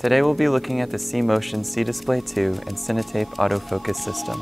Today we'll be looking at the C-Motion C-Display 2 and Cinetape autofocus system.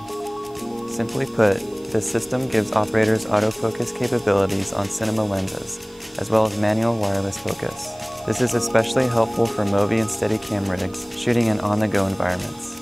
Simply put, this system gives operators autofocus capabilities on cinema lenses, as well as manual wireless focus. This is especially helpful for Movi and Steadicam rigs shooting in on-the-go environments.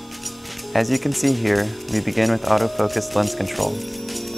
As you can see here, we begin with autofocus lens control.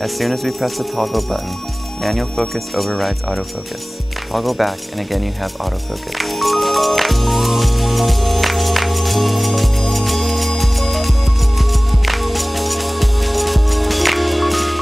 As soon as we press the toggle button, manual focus overrides autofocus. Toggle back and again you have autofocus.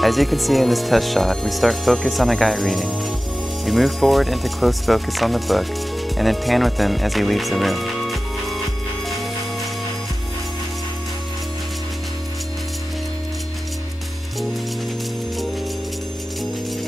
As you can see in this test shot, we start focus on a guy reading. We move forward into close focus on the book, and then pan with him as he leaves the room.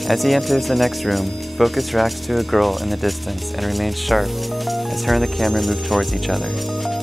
As he enters the next room, focus racks to a girl in the distance and remains sharp as her and the camera move towards each other.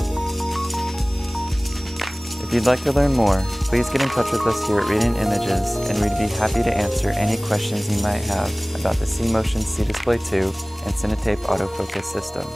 If you'd like to learn more, please get in touch with us here at Radiant Images and we'd be happy to answer any questions you might have about the C-Motion C-Display 2 and Cinetape autofocus system.